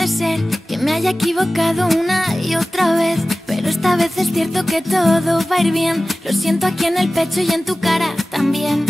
Puede ser que me haya equivocado una y otra vez, pero esta vez es cierto que todo va a ir bien. Lo siento aquí en el pecho y en tu cara también.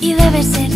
Y debe ser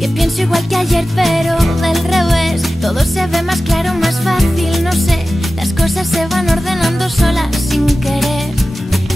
que pienso igual que ayer, pero del revés. Todo se ve más claro, más fácil, no sé. Las cosas se van ordenando solas sin querer.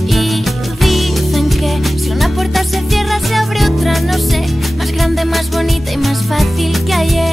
Y dicen que si una puerta se cierra, se abre otra, no sé. Más grande, más bonita y más fácil que ayer.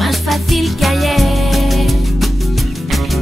Más fácil que ayer.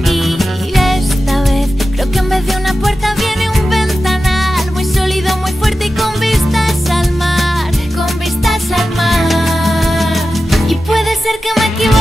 Y esta vez creo que en vez de una puerta viene un ventanal muy sólido, muy fuerte y con vistas al mar, con vistas al mar. Y puede ser que me equivoque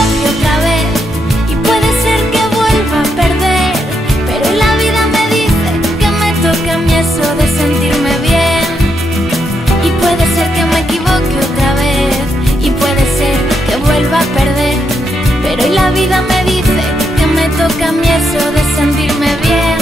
la vida me dice que me toca mí eso de sentirme bien.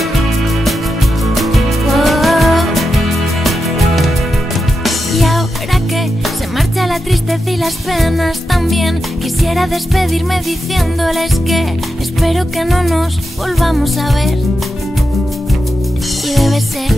Oh. Y ahora que se marcha la tristeza y las penas también, quisiera despedirme diciéndoles que espero que no nos volvamos a ver. Y debe ser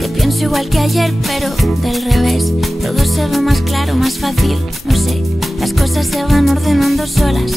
que pienso igual que ayer, pero del revés. Todo se ve más claro, más fácil, no sé. Las cosas se van ordenando solas,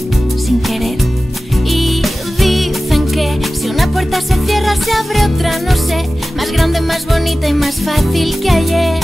se cierra, se abre otra, no sé. Más grande, más bonita y más fácil que ayer.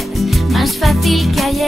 Más fácil que ayer.